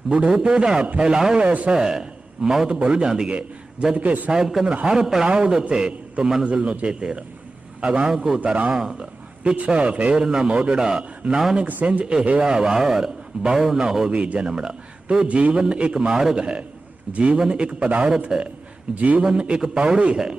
ਬੁਢੇਪੇ ਦਾ ਫੈਲਾਅ ਐਸਾ ਹੈ, ਮੌਤ ਭੁੱਲ ਜਾਂਦੀ ਹੈ। ਜਦ ਕਿ ਸਾਹਿਬ ਕਹਿੰਦੇ ਹਰ ਪੜਾਅ ਦੇ ਉੱਤੇ ਤੂੰ ਮੰਜ਼ਿਲ ਨੂੰ ਚੇਤੇ ਰੱਖ। ਅਗਾਹ ਕੋ ਤਰਾਂਗ, ਪਿਛਾ ਫੇਰ ਨਾ ਮੋੜੜਾ, ਨਾਨਕ ਸਿੰਜ ਇਹ ਆਵਾਰ, ਬਉ ਨਾ ਹੋਵੀ ਜਨਮੜਾ। ਤੋ ਜੀਵਨ ਇੱਕ ਮਾਰਗ ਹੈ, ਜੀਵਨ ਇੱਕ ਪਦਾਰਥ ਹੈ, ਜੀਵਨ ਇੱਕ ਪੌੜੀ ਹੈ।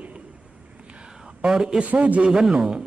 ਔਰ ਇਸੇ ਜੀਵਨ ਨੂੰ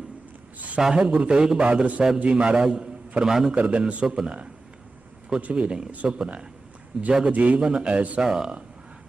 ਸਾਹਿਬ ਗੁਰੂ ਤੇਗ ਬਹਾਦਰ ਸਾਹਿਬ ਜੀ ਮਹਾਰਾਜ ਫਰਮਾਨ ਕਰਦੇ ਨੇ, ਸੁਪਨਾ ਕੁਝ ਵੀ ਨਹੀਂ, ਸੁਪਨਾ ਜਗ ਜੀਵਨ ਐਸਾ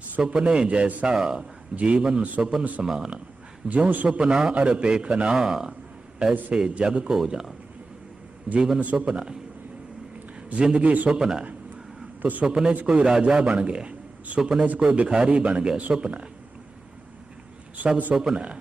ਸੁਪਨੇ ਜੈਸਾ, ਜੀਵਨ ਸੁਪਨ ਸਮਾਨ। ਜਿਉ ਸੁਪਨਾ ਅਰ ਪੇਖਨਾ, ਐਸੇ ਜਗ ਕੋ ਜਾਨ। ਜੀਵਨ ਸੁਪਨਾ ਹੈ। ਜ਼ਿੰਦਗੀ ਸੁਪਨਾ ਹੈ। तो ਸੁਪਨੇ 'ਚ ਕੋਈ ਰਾਜਾ ਬਣ ਗਿਆ, ਸੁਪਨੇ 'ਚ ਕੋਈ ਭਿਖਾਰੀ ਬਣ ਗਿਆ, ਸੁਪਨਾ ਹੈ। ਸਭ ਸੁਪਨਾ ਹੈ।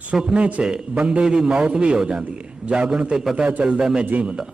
ਸੁਪਨੇ 'ਚ ਬੰਦੇ ਦੀ ਮੌਤ ਵੀ ਹੋ ਜਾਂਦੀ ਹੈ। ਜਾਗਣ ਤੇ ਪਤਾ ਚੱਲਦਾ ਮੈਂ ਜੀਵਦਾ।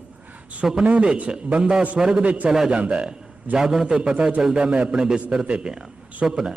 ਸੁਪਨੇ ਵਿੱਚ ਬੰਦਾ ਸਵਰਗ ਵਿੱਚ ਚਲਾ ਜਾਂਦਾ ਹੈ। ਜਾਗਣ ਤੇ ਪਤਾ ਚੱਲਦਾ ਮੈਂ ਆਪਣੇ ਬਿਸਤਰ ਤੇ ਪਿਆ। ਸੁਪਨਾ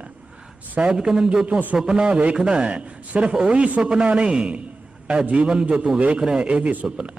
ਸਾਹਿਬ ਕਹਿੰਦੇ ਜੋ ਤੂੰ ਸੁਪਨਾ ਵੇਖਦਾ ਹੈ, ਸਿਰਫ ਉਹੀ ਸੁਪਨਾ ਨਹੀਂ, ਇਹ ਜੀਵਨ ਜੋ ਤੂੰ ਵੇਖ ਰਿਹਾ ਇਹ ਵੀ ਸੁਪਨਾ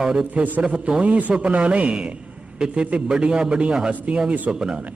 ਔਰ ਇੱਥੇ ਸਿਰਫ ਤੂੰ ਹੀ ਸੁਪਨਾ ਨਹੀਂ, ਇੱਥੇ ਤੇ ਬੜੀਆਂ ਬੜੀਆਂ ਹਸਤੀਆਂ ਵੀ ਸੁਪਨਾ ਨੇ।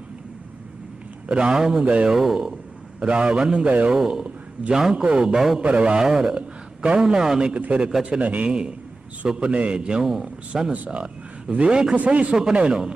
ਰਾਮ ਗਇਓ, ਰਾਵਣ ਗਇਓ, ਜਾਂ ਕੋ ਬਹੁ ਪਰਵਾਰ, ਕਉ ਨਾਨਕ ਥਿਰ ਕਛ ਨਹੀਂ, ਸੁਪਨੇ ਜਿਉ ਸੰਸਾਰ। ਵੇਖ ਸਹੀ ਸੁਪਨੇ ਨੂੰ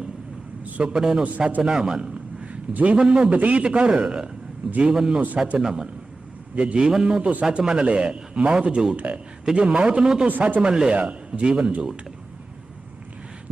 ਸੁਪਨੇ ਨੂੰ ਸੱਚ ਨਾ ਮੰਨ। ਜੀਵਨ ਨੂੰ ਬਤੀਤ ਕਰ, ਜੀਵਨ ਨੂੰ ਸੱਚ ਨਾ ਮੰਨ। ਜੇ ਜੀਵਨ ਨੂੰ ਤੂੰ ਸੱਚ ਮੰਨ ਲਿਆ, ਮੌਤ ਝੂਠ ਹੈ। ਤੇ ਜੇ ਮੌਤ ਨੂੰ ਤੂੰ ਸੱਚ ਮੰਨ ਲਿਆ, ਜੀਵਨ ਝੂਠ ਹੈ।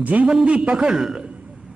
ਜੀਵਨ ਦੀ ਪਕੜ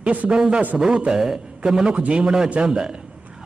ਇਸ ਗੱਲ ਦਾ ਸਬੂਤ ਹੈ ਕਿ ਮਨੁੱਖ ਜੀਵਣਾ ਚਾਹੁੰਦਾ ਹੈ।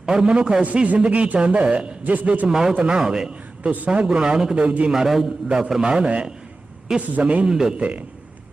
ਔਰ ਮਨੁੱਖ ਐਸੀ ਜ਼ਿੰਦਗੀ ਚਾਹੁੰਦਾ ਹੈ, ਜਿਸ ਵਿੱਚ ਮੌਤ ਨਾ ਹੋਵੇ। ਤੋ ਸਾਹਿਬ ਗੁਰੂ ਨਾਨਕ ਦੇਵ ਜੀ ਮਹਾਰਾਜ ਦਾ ਫਰਮਾਨ ਹੈ, ਇਸ ਜ਼ਮੀਨ ਦੇ ਉੱਤੇ,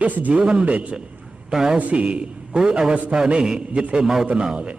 ਇਸ ਜੀਵਨ ਵਿੱਚ ਤਾਂ ਐਸੀ ਕੋਈ ਅਵਸਥਾ ਨਹੀਂ ਜਿੱਥੇ ਮੌਤ ਨਾ ਆਵੇ।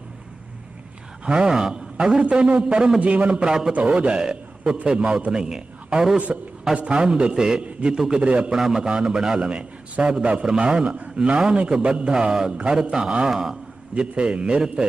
ਹਾਂ, ਅਗਰ ਤੈਨੂੰ ਪਰਮ ਜੀਵਨ ਪ੍ਰਾਪਤ ਹੋ ਜਾਏ, ਉੱਥੇ ਮੌਤ ਨਹੀਂ ਹੈ। ਔਰ ਉਸ ਅਸਥਾਨ ਦੇ ਉੱਤੇ ਜੇ ਤੂੰ ਕਿਧਰੇ ਆਪਣਾ ਮਕਾਨ ਬਣਾ ਲਵੇਂ, ਸਾਹਿਬ ਦਾ ਫਰਮਾਨ, ਨਾਨਕ ਬੱਧਾ ਘਰ ਤਾਂ ਜਿੱਥੇ ਮਿਰਤ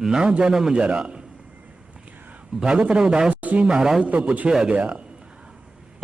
ਨਾ ਜਨਮ ਜਰਾ। ਭਗਤ ਰਵਿਦਾਸ ਜੀ ਮਹਾਰਾਜ ਤੋਂ ਪੁੱਛਿਆ ਗਿਆ,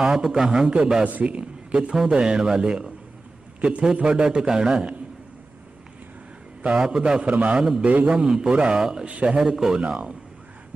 ਆਪ ਕਹਾਂ ਕੇ ਬਾਸੀ, ਕਿੱਥੋਂ ਦੇ ਰਹਿਣ ਵਾਲੇ ਹੋ? ਕਿੱਥੇ ਤੁਹਾਡਾ ਟਿਕਾਣਾ ਹੈ? ਤਾਂ ਆਪ ਦਾ ਫਰਮਾਨ ਬੇਗਮਪੁਰਾ ਸ਼ਹਿਰ ਕੋ ਨਾਮ।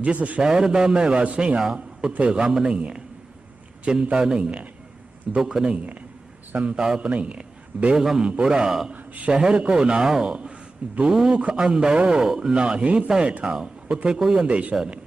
ਜਿਸ ਸ਼ਹਿਰ ਦਾ ਮੈਂ ਵਾਸੀ ਹਾਂ, ਉੱਥੇ ਗਮ ਨਹੀਂ ਹੈ, ਚਿੰਤਾ ਨਹੀਂ ਹੈ, ਦੁੱਖ ਨਹੀਂ ਹੈ, ਸੰਤਾਪ ਨਹੀਂ ਹੈ। ਬੇਗਮਪੁਰਾ ਸ਼ਹਿਰ ਕੋ ਨਾਮ, ਦੁਖ ਅੰਦੋ ਨਹੀਂ ਤੈ ਠਾਉ ਉੱਥੇ ਕੋਈ ਅੰਦੇਸ਼ਾ ਨਹੀਂ,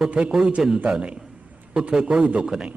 ਉੱਥੇ ਕੋਈ ਚਿੰਤਾ ਨਹੀਂ, ਉੱਥੇ ਕੋਈ ਦੁੱਖ ਨਹੀਂ।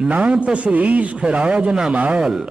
ਨਾ ਤਸ਼ਵੀਸ਼ ਖਰਾਜ ਨਾ ਮਾਲ,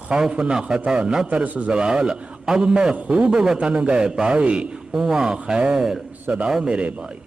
ਖੌਫ ਨਾ ਖਤਾ ਨਾ ਤਰਸ ਜ਼ਵਾਲ। ਅਬ ਮੈਂ ਖੂਬ ਵਤਨ ਗਏ ਪਾਈ ਉਵਾ ਖੈਰ ਸਦਾ ਮੇਰੇ ਭਾਈ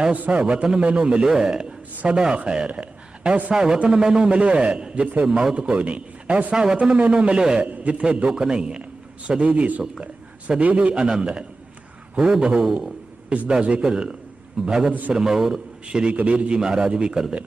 ਐਸਾ ਵਤਨ ਮੈਨੂੰ ਮਿਲਿਆ ਹੈ, ਸਦਾ ਖੈਰ ਹੈ ਐਸਾ ਵਤਨ ਮੈਨੂੰ ਮਿਲਿਆ ਹੈ, ਜਿੱਥੇ ਮੌਤ ਕੋਈ ਨਹੀਂ ਐਸਾ ਵਤਨ ਮੈਨੂੰ ਮਿਲਿਆ ਹੈ, ਜਿੱਥੇ ਦੁੱਖ ਨਹੀਂ ਹੈ ਸਦੀਵੀ ਸੁੱਖ ਹੈ ਸਦੀਵੀ ਆਨੰਦ ਹੈ ਹੋ ਬਹੁ ਇਸ ਦਾ ਜ਼ਿਕਰ ਭਗਤ ਸਿਰਮੌਰ ਸ਼੍ਰੀ ਕਬੀਰ ਜੀ ਮਹਾਰਾਜ ਵੀ ਕਰਦੇ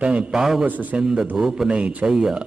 ਤੈ ਪਾਵਸ ਸਿੰਧ ਧੂਪ ਨਹੀਂ ਛਈਆ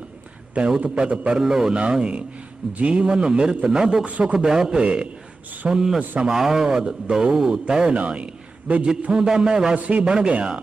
ਤੈਂ ਉਤਪਤ ਪਰਲੋ ਨਾਹੀ, ਜੀਵਨ ਮਿਰਤ ਨਾ ਦੁਖ ਸੁਖ ਵਿਆਪੇ ਸੁਨ ਸਮਾਦ ਦੋ ਤੈ ਨਾਹੀ। ਬੇ ਜਿੱਥੋਂ ਦਾ ਮੈਂ ਵਾਸੀ ਬਣ ਗਿਆ,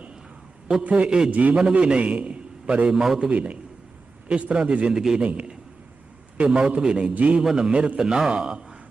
ਉੱਥੇ ਇਹ ਜੀਵਨ ਵੀ ਨਹੀਂ, ਪਰ ਇਹ ਮੌਤ ਵੀ ਨਹੀਂ। ਇਸ ਤਰ੍ਹਾਂ ਦੀ ਜ਼ਿੰਦਗੀ ਨਹੀਂ ਹੈ। ਇਹ ਮੌਤ ਵੀ ਨਹੀਂ, ਜੀਵਨ ਮਿਰਤ ਨਾ,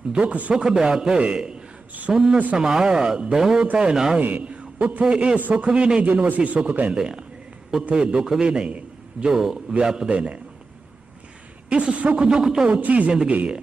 ਦੁੱਖ ਸੁਖ ਵਿਆਪੇ ਸੁਨ ਸਮਾ ਦੋ ਤੈ ਨਾਹੀ। ਉੱਥੇ ਇਹ ਸੁਖ ਵੀ ਨਹੀਂ ਜਿਹਨੂੰ ਅਸੀਂ ਸੁਖ ਕਹਿੰਦੇ ਆ ਉੱਥੇ ਦੁੱਖ ਵੀ ਨਹੀਂ ਜੋ ਵਿਆਪਦੇ ਨੇ। ਇਸ ਸੁਖ ਦੁੱਖ ਤੋਂ ਉੱਚੀ ਜ਼ਿੰਦਗੀ ਹੈ।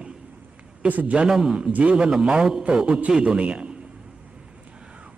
ਇਸ ਜਨਮ, ਜੀਵਨ, ਮੌਤ ਤੋਂ ਉੱਚੀ ਦੁਨੀਆ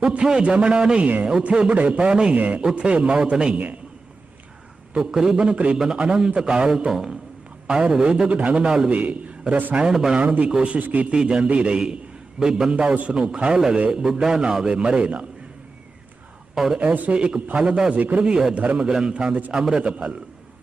ਉੱਥੇ ਜਮਣਾ ਨਹੀਂ ਹੈ, ਉੱਥੇ ਬੁਢੇਪਾ ਨਹੀਂ ਹੈ, ਉੱਥੇ ਮੌਤ ਨਹੀਂ ਹੈ। ਤੋ ਕਰੀਬਨ ਕਰੀਬਨ ਅਨੰਤ ਕਾਲ ਤੋਂ ਆਯੁਰਵੈਦਿਕ ਢੰਗ ਨਾਲ ਵੀ ਰਸਾਇਣ ਬਣਾਉਣ ਦੀ ਕੋਸ਼ਿਸ਼ ਕੀਤੀ ਜਾਂਦੀ ਰਹੀ ਬਈ ਬੰਦਾ ਉਸ ਨੂੰ ਖਾ ਲਵੇ, ਬੁੱਢਾ ਨਾ ਹੋਵੇ, ਮਰੇ ਨਾ। ਔਰ ਐਸੇ ਇੱਕ ਫਲ ਦਾ ਜ਼ਿਕਰ ਵੀ ਹੈ ਧਰਮ ਗ੍ਰੰਥਾਂ ਵਿੱਚ, ਅੰਮ੍ਰਿਤ ਫਲ।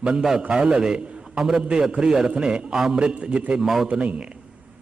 ਬੰਦਾ ਖਾ ਲਵੇ ਅੰਮ੍ਰਿਤ ਦੇ ਅਖਰੀ ਅਰਥ ਨੇ ਅੰਮ੍ਰਿਤ, ਜਿੱਥੇ ਮੌਤ ਨਹੀਂ ਹੈ।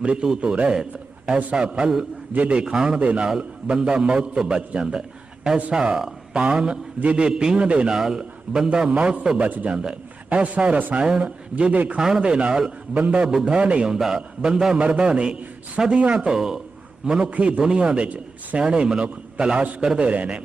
ਮ੍ਰਿਤੂ ਤੋਂ ਰਹਿਤ, ਐਸਾ ਫਲ ਜਿਹਦੇ ਖਾਣ ਦੇ ਨਾਲ ਬੰਦਾ ਮੌਤ ਤੋਂ ਬਚ ਜਾਂਦਾ ਹੈ। ਐਸਾ ਪਾਨ ਜਿਹਦੇ ਪੀਣ ਦੇ ਨਾਲ ਬੰਦਾ ਮੌਤ ਤੋਂ ਬਚ ਜਾਂਦਾ ਹੈ। ਐਸਾ ਰਸਾਇਣ ਜਿਹਦੇ ਖਾਣ ਦੇ ਨਾਲ ਬੰਦਾ ਬੁੱਢਾ ਨਹੀਂ ਹੁੰਦਾ, ਬੰਦਾ ਮਰਦਾ ਨਹੀਂ। ਸਦੀਆਂ ਤੋਂ ਮਨੁੱਖੀ ਦੁਨੀਆ ਵਿੱਚ ਸਿਆਣੇ ਮਨੁੱਖ ਤਲਾਸ਼ ਕਰਦੇ ਰਹੇ ਨੇ।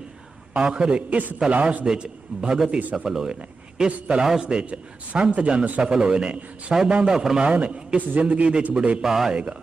ਆਖਰ ਇਸ ਤਲਾਸ਼ ਦੇ ਵਿੱਚ ਭਗਤ ਹੀ ਸਫਲ ਹੋਏ ਨੇ। ਇਸ ਤਲਾਸ਼ ਦੇ ਵਿੱਚ ਸੰਤ ਜਨ ਸਫਲ ਹੋਏ ਨੇ। ਸਾਹਿਬਾਂ ਦਾ ਫਰਮਾਨ, ਇਸ ਜ਼ਿੰਦਗੀ ਦੇ ਵਿੱਚ ਬੁਢੇਪਾ ਆਏਗਾ,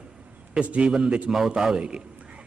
ਇਸ ਜੀਵਨ ਵਿੱਚ ਮੌਤ ਆਵੇਗੀ।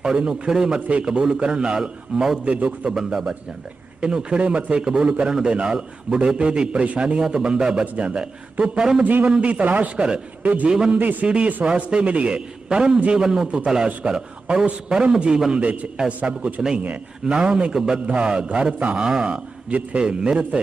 ਔਰ ਇਹਨੂੰ ਖਿੜੇ ਮੱਥੇ ਕਬੂਲ ਕਰਨ ਨਾਲ ਮੌਤ ਦੇ ਦੁੱਖ ਤੋਂ ਬੰਦਾ ਬਚ ਜਾਂਦਾ ਹੈ। ਇਹਨੂੰ ਖਿੜੇ ਮੱਥੇ ਕਬੂਲ ਕਰਨ ਦੇ ਨਾਲ ਬੁਢੇਪੇ ਦੀ ਪਰੇਸ਼ਾਨੀਆਂ ਤੋਂ ਬੰਦਾ ਬਚ ਜਾਂਦਾ ਹੈ। ਤੂੰ ਪਰਮ ਜੀਵਨ ਦੀ ਤਲਾਸ਼ ਕਰ, ਇਹ ਜੀਵਨ ਦੀ ਸੀੜੀ ਇਸ ਵਾਸਤੇ ਮਿਲੀ ਹੈ, ਪਰਮ ਜੀਵਨ ਨੂੰ ਤੂੰ ਤਲਾਸ਼ ਕਰ। ਔਰ ਉਸ ਪਰਮ ਜੀਵਨ ਦੇ ਵਿੱਚ ਇਹ ਸਭ ਕੁਝ ਨਹੀਂ ਹੈ। ਨਾਮ ਇੱਕ ਬੱਧਾ ਘਰ ਤਾਂ ਜਿੱਥੇ ਮਿਰਤ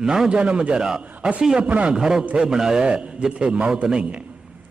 ਨਾ ਜਨਮ ਜਰਾ, ਅਸੀਂ ਆਪਣਾ ਘਰ ਉੱਥੇ ਬਣਾਇਆ ਜਿੱਥੇ ਮੌਤ ਨਹੀਂ ਹੈ,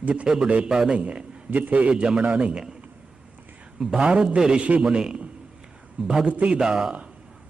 ਜਿੱਥੇ ਬੁਢੇਪਾ ਨਹੀਂ ਹੈ, ਜਿੱਥੇ ਇਹ ਜਮਣਾ ਨਹੀਂ ਹੈ। ਭਾਰਤ ਦੇ ઋષਿ ਮੁਨੀ, ਭਗਤੀ ਦਾ,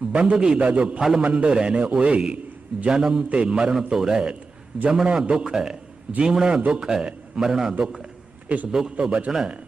ਬੰਦਗੀ ਦਾ ਜੋ ਫਲ ਮੰਨਦੇ ਰਹੇ ਨੇ ਉਹ ਇਹ ਹੀ ਜਨਮ ਤੇ ਮਰਨ ਤੋਂ ਰਹਿਤ, ਜਮਣਾ ਦੁੱਖ ਹੈ, ਜੀਵਣਾ ਦੁੱਖ ਹੈ, ਮਰਨਾ ਦੁੱਖ ਹੈ। ਇਸ ਦੁੱਖ ਤੋਂ ਬਚਣਾ ਹੈ,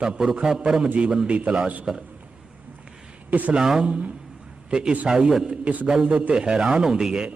ਤਾਂ ਪੁਰਖਾ ਪਰਮ ਜੀਵਨ ਦੀ ਤਲਾਸ਼ ਕਰ। ਇਸਲਾਮ ਤੇ ਈਸਾਈਅਤ ਇਸ ਗੱਲ ਦੇ ਉੱਤੇ ਹੈਰਾਨ ਹੁੰਦੀ ਹੈ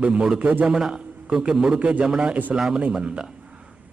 ਵੀ ਮੁੜ ਕੇ ਜਮਣਾ, ਕਿਉਂਕਿ ਮੁੜ ਕੇ ਜਮਣਾ ਇਸਲਾਮ ਨਹੀਂ ਮੰਨਦਾ।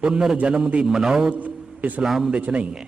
ਪੁਨਰ ਜਨਮ ਦੀ ਮਨੌਤ ਇਸਲਾਮ ਵਿੱਚ ਨਹੀਂ ਹੈ।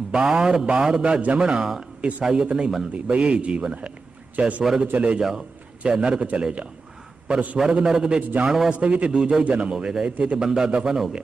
ਬਾਰ-ਬਾਰ ਦਾ ਜਮਣਾ ਈਸਾਈਅਤ ਨਹੀਂ ਮੰਨਦੀ, ਬਈ ਇਹ ਹੀ ਜੀਵਨ ਹੈ। ਚਾਹੇ ਸਵਰਗ ਚਲੇ ਜਾਓ, ਚਾਹੇ ਨਰਕ ਚਲੇ ਜਾਓ। ਪਰ ਸਵਰਗ ਨਰਕ ਦੇ ਵਿੱਚ ਜਾਣ ਵਾਸਤੇ ਵੀ ਤੇ ਦੂਜਾ ਹੀ ਜਨਮ ਹੋਵੇਗਾ। ਇੱਥੇ ਤੇ ਬੰਦਾ ਦਫਨ ਹੋ ਗਿਆ।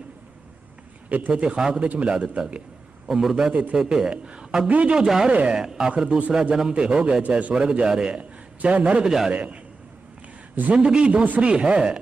ਇੱਥੇ ਤੇ ਖਾਕ ਦੇ ਚ ਮਿਲਾ ਦਿੱਤਾ ਗਿਆ। ਉਹ ਮੁਰਦਾ ਤੇ ਇੱਥੇ ਪਿਆ ਹੈ। ਅੱਗੇ ਜੋ ਜਾ ਰਿਹਾ ਹੈ ਆਖਰ ਦੂਸਰਾ ਜਨਮ ਤੇ ਹੋ ਗਿਆ ਚਾਹੇ ਸਵਰਗ ਜਾ ਰਿਹਾ ਹੈ ਚਾਹੇ ਨਰਕ ਜਾ ਰਿਹਾ ਹੈ ਜ਼ਿੰਦਗੀ ਦੂਸਰੀ ਹੈ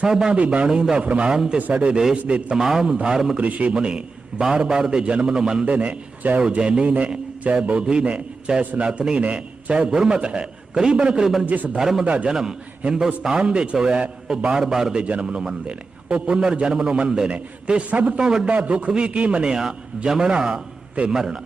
ਸਾਹਿਬਾਂ ਦੀ ਬਾਣੀ ਦਾ ਫਰਮਾਨ ਤੇ ਸਾਡੇ ਦੇਸ਼ ਦੇ तमाम ਧਾਰਮਿਕ ਰਿਸ਼ੀ ਮੁਨੀ ਬਾਰ-ਬਾਰ ਦੇ ਜਨਮ ਨੂੰ ਮੰਨਦੇ ਨੇ ਚਾਹੇ ਉਹ ਜੈਨੀ ਨੇ ਚਾਹੇ ਬੋਧੀ ਨੇ ਚਾਹੇ ਸਨਾਤਨੀ ਨੇ ਚਾਹੇ ਗੁਰਮਤ ਹੈ ਕਰੀਬਨ ਕਰੀਬਨ ਜਿਸ ਧਰਮ ਦਾ ਜਨਮ ਹਿੰਦੁਸਤਾਨ ਦੇ ਚ ਹੋਇਆ ਹੈ, ਉਹ ਬਾਰ-ਬਾਰ ਦੇ ਜਨਮ ਨੂੰ ਮੰਨਦੇ ਨੇ ਉਹ ਪੁਨਰ ਜਨਮ ਨੂੰ ਮੰਨਦੇ ਨੇ। ਤੇ ਸਭ ਤੋਂ ਵੱਡਾ ਦੁੱਖ ਵੀ ਕੀ ਮੰਨਿਆ? ਜਮਣਾ ਤੇ ਮਰਨਾ।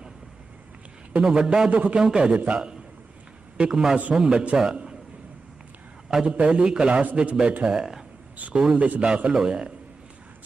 ਇਹਨੂੰ ਵੱਡਾ ਦੁੱਖ ਕਿਉਂ ਕਹਿ ਦਿੱਤਾ? ਇੱਕ ਮਾਸੂਮ ਬੱਚਾ ਅੱਜ ਪਹਿਲੀ ਕਲਾਸ ਵਿੱਚ ਬੈਠਾ ਹੈ। ਸਕੂਲ ਵਿੱਚ ਦਾਖਲ ਹੋਇਆ ਹੈ।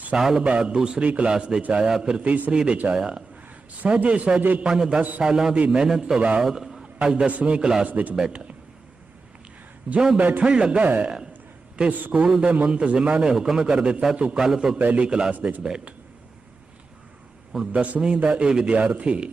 ਸਾਲ ਬਾਅਦ ਦੂਸਰੀ ਕਲਾਸ ਦੇ ਚ ਆਇਆ, ਫਿਰ ਤੀਸਰੀ ਦੇ ਚ ਆਇਆ। ਸਹਜੇ ਸਹਜੇ 5-10 ਸਾਲਾਂ ਦੀ ਮਿਹਨਤ ਤੋਂ ਬਾਅਦ ਅੱਜ 10ਵੀਂ ਕਲਾਸ ਦੇ ਚ ਬੈਠਾ ਜਿਉਂ ਬੈਠਣ ਲੱਗਾ ਹੈ ਤੇ ਸਕੂਲ ਦੇ ਮੁੰਤਜ਼ਮਾਂ ਨੇ ਹੁਕਮ ਕਰ ਦਿੱਤਾ, ਤੂੰ ਕੱਲ ਤੋਂ ਪਹਿਲੀ ਕਲਾਸ ਦੇ ਚ ਬੈਠ। ਹੁਣ 10ਵੀਂ ਦਾ ਇਹ ਵਿਦਿਆਰਥੀ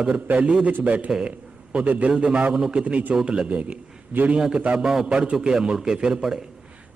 ਅਗਰ ਪਹਿਲੀ ਵਿੱਚ ਬੈਠੇ, ਉਹਦੇ ਦਿਲ ਦਿਮਾਗ ਨੂੰ ਕਿਤਨੀ ਚੋਟ ਲੱਗੇਗੀ? ਜਿਹੜੀਆਂ ਕਿਤਾਬਾਂ ਉਹ ਪੜ੍ਹ ਚੁੱਕੇ ਚੁੱਕਿਆ ਮੁੜ ਕੇ ਫਿਰ ਪੜ੍ਹੇ।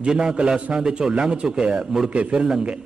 ਜਿਨ੍ਹਾਂ ਕਲਾਸਾਂ ਦੇ ਚੋਂ ਲੰਘ ਚੁੱਕਿਆ ਮੁੜ ਕੇ ਫਿਰ ਲੰਘੇ।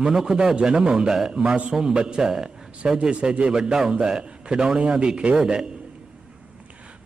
ਮਨੁੱਖ ਦਾ ਜਨਮ ਹੁੰਦਾ ਹੈ, ਮਾਸੂਮ ਬੱਚਾ ਹੈ, ਸਹਜੇ ਸਹਜੇ ਵੱਡਾ ਹੁੰਦਾ ਹੈ, ਖਿਡੌਣਿਆਂ ਦੀ ਖੇਡ ਹੈ।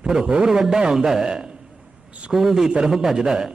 ਫਿਰ ਹੋਰ ਵੱਡਾ ਹੁੰਦਾ ਹੈ ਸਕੂਲ ਦੀ ਤਰਫ ਭੱਜਦਾ ਹੈ।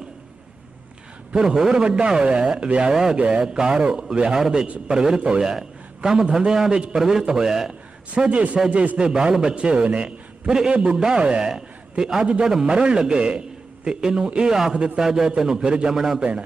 ਫਿਰ ਹੋਰ ਵੱਡਾ ਹੋਇਆ ਵਿਆਹਿਆ ਗਿਆ ਕਾਰ ਵਿਹਾਰ ਵਿੱਚ ਪ੍ਰਵਿਰਤ ਹੋਇਆ ਕੰਮ ਧੰਦਿਆਂ ਵਿੱਚ ਪ੍ਰਵਿਰਤ ਹੋਇਆ ਹੈ, ਸਹਜੇ ਸਹਜੇ ਇਸ ਦੇ ਬਾਲ ਬੱਚੇ ਹੋਏ ਨੇ। ਫਿਰ ਇਹ ਬੁੱਢਾ ਹੋਇਆ ਤੇ ਅੱਜ ਜਦ ਮਰਨ ਲੱਗੇ ਤੇ ਇਹਨੂੰ ਇਹ ਆਖ ਦਿੱਤਾ ਜਾਏ, ਤੈਨੂੰ ਫਿਰ ਜੰਮਣਾ ਪੈਣਾ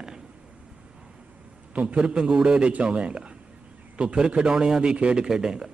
ਤੂੰ ਫਿਰ ਪੰਗੂੜੇ ਦੇ ਚੋਵੇਂਗਾ ਤੂੰ ਫਿਰ ਖਿਡੌਣਿਆਂ ਦੀ ਖੇਡ ਖੇਡੇਂਗਾ।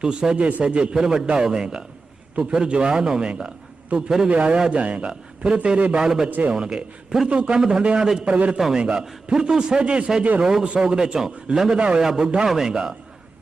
ਤੂੰ ਸਹਜੇ ਸਹਜੇ ਫਿਰ ਵੱਡਾ ਹੋਵੇਂਗਾ। ਤੂੰ ਫਿਰ ਜਵਾਨ ਹੋਵੇਂਗਾ। ਤੂੰ ਫਿਰ ਵਿਆਹਿਆ ਜਾਏਗਾ। ਫਿਰ ਤੇਰੇ ਬਾਲ ਬੱਚੇ ਹੋਣਗੇ ਫਿਰ ਤੂੰ ਕੰਮ ਧੰਦਿਆਂ ਦੇ ਪ੍ਰਵਿਰਤ ਹੋਵੇਂਗਾ। ਫਿਰ ਤੂੰ ਸਹਜੇ ਸਹਜੇ ਰੋਗ ਸੋਗ ਦੇ ਚੋਂ ਲੰਘਦਾ ਹੋਇਆ ਬੁੱਢਾ ਹੋਵੇਂਗਾ।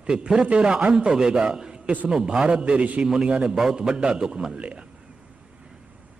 ਤੇ ਫਿਰ ਤੇਰਾ ਅੰਤ ਹੋਵੇਗਾ। ਇਸ ਨੂੰ ਭਾਰਤ ਦੇ ઋષਿ ਮੁਨੀਆਂ ਨੇ ਬਹੁਤ ਵੱਡਾ ਦੁੱਖ ਮੰਨ ਲਿਆ।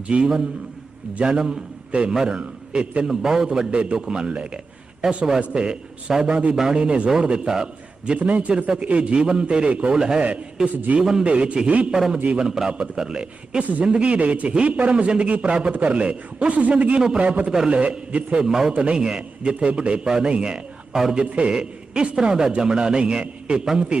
ਜੀਵਨ, ਜਨਮ ਤੇ ਮਰਨ, ਇਹ ਤਿੰਨ ਬਹੁਤ ਵੱਡੇ ਦੁੱਖ ਮੰਨ ਲਏ ਗਏ। ਇਸ ਵਾਸਤੇ ਸਾਹਿਬਾਂ ਦੀ ਬਾਣੀ ਨੇ ਜ਼ੋਰ ਦਿੱਤਾ ਜਿਤਨੇ ਚਿਰ ਤੱਕ ਇਹ ਜੀਵਨ ਤੇਰੇ ਕੋਲ ਹੈ, ਇਸ ਜੀਵਨ ਦੇ ਵਿੱਚ ਹੀ ਪਰਮ ਜੀਵਨ ਪ੍ਰਾਪਤ ਕਰ ਲੈ। ਇਸ ਜ਼ਿੰਦਗੀ ਦੇ ਵਿੱਚ ਹੀ ਪਰਮ ਜ਼ਿੰਦਗੀ ਪ੍ਰਾਪਤ ਕਰ ਲੈ। ਉਸ ਜ਼ਿੰਦਗੀ ਨੂੰ ਪ੍ਰਾਪਤ ਕਰ ਲੈ ਜਿੱਥੇ ਮੌਤ ਨਹੀਂ ਹੈ, ਜਿੱਥੇ ਬੁਢੇਪਾ ਨਹੀਂ ਹੈ ਔਰ ਜਿੱਥੇ ਇਸ ਤਰ੍ਹਾਂ ਦਾ ਜਮਣਾ ਨਹੀਂ ਹੈ। ਇਹ ਪੰਕਤੀ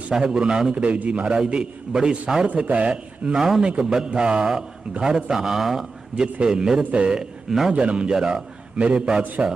ਸਾਹਿਬ ਗੁਰੂ ਨਾਨਕ ਦੇਵ ਜੀ ਮਹਾਰਾਜ ਦੀ ਬੜੀ ਸਾਰਥਕ ਹੈ। ਨਾਨਕ ਬੱਧਾ ਘਰ ਤਹਾਂ ਜਿੱਥੇ ਮਿਰਤ ਨਾ ਜਨਮ ਜਰਾ। ਮੇਰੇ ਪਾਤਸ਼ਾਹ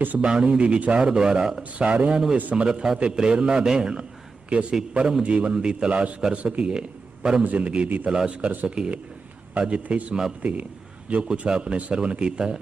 ਇਸ ਬਾਣੀ ਦੀ ਵਿਚਾਰ ਦੁਆਰਾ ਸਾਰਿਆਂ ਨੂੰ ਇਹ ਸਮਰੱਥਾ ਤੇ ਪ੍ਰੇਰਣਾ ਦੇਣ ਕਿ ਅਸੀਂ ਪਰਮ ਜੀਵਨ ਦੀ ਤਲਾਸ਼ ਕਰ ਸਕੀਏ, ਪਰਮ ਜ਼ਿੰਦਗੀ ਦੀ ਤਲਾਸ਼ ਕਰ ਸਕੀਏ। ਅੱਜ ਇੱਥੇ ਹੀ ਸਮਾਪਤੀ। ਜੋ ਕੁਛ ਆਪਨੇ ਸਰਵਨ ਕੀਤਾ ਹੈ,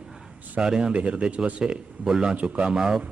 ਸਾਰਿਆਂ ਦੇ ਹਿਰਦੇ 'ਚ ਵਸੇ, ਬੁੱਲਾਂ ਚੁੱਕਾ ਮਾਫ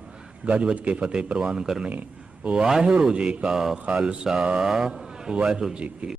ਗੱਜ ਵੱਜ ਕੇ ਫਤਿਹ ਪ੍ਰਵਾਨ ਕਰਨੀ। ਵਾਹਿਗੁਰੂ ਜੀ ਕਾ ਖਾਲਸਾ, ਵਾਹਿਗੁਰੂ ਜੀ ਕੀ